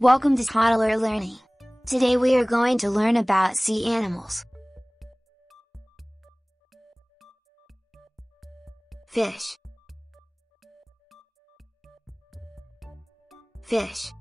Welcome to Toddler Learning. Today we are going to learn about sea animals. Fish. Fish.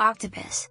Octopus.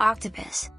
Octopus.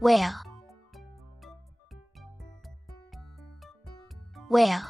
Whale Whale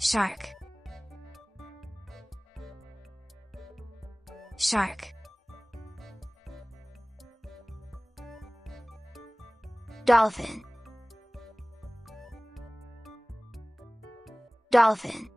Shark. Shark. Dolphin. Dolphin.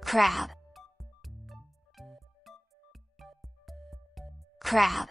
Crab Crab.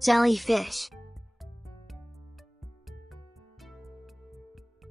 Jellyfish.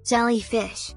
Jellyfish.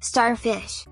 Starfish.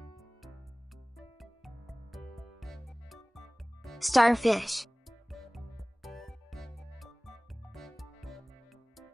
Starfish.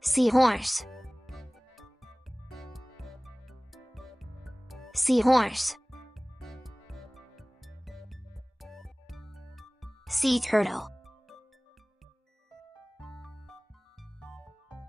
Seahorse Seahorse Sea turtle.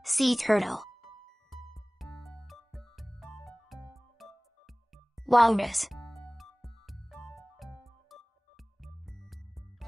Sea turtle. Walrus.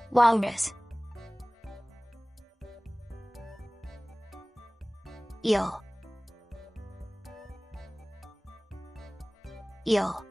Walrus. Eel Eel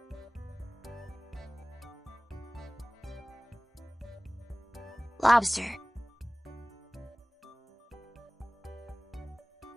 Lobster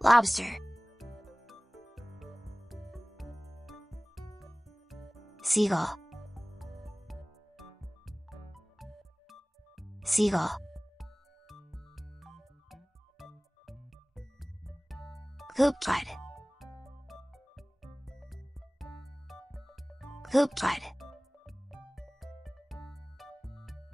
Lobster Seagull Seagull Hooptide Hooptide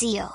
Seal.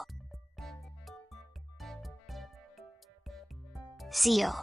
Seal.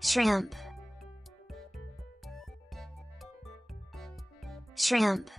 Shrimp. Shrimp.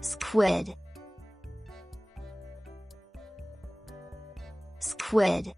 Squid Squid.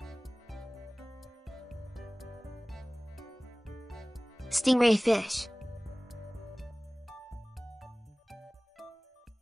Stingray fish.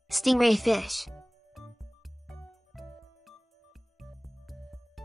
Stingray fish.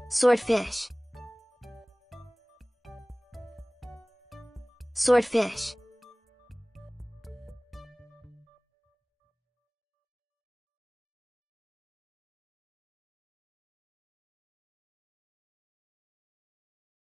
Swordfish. Swordfish